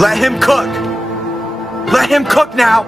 Let him cook. Let him cook now.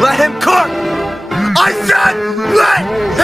Let him cook. I said let